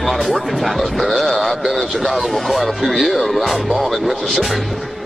a lot of work yeah, I've been in Chicago for quite a few years, but I was born in Mississippi.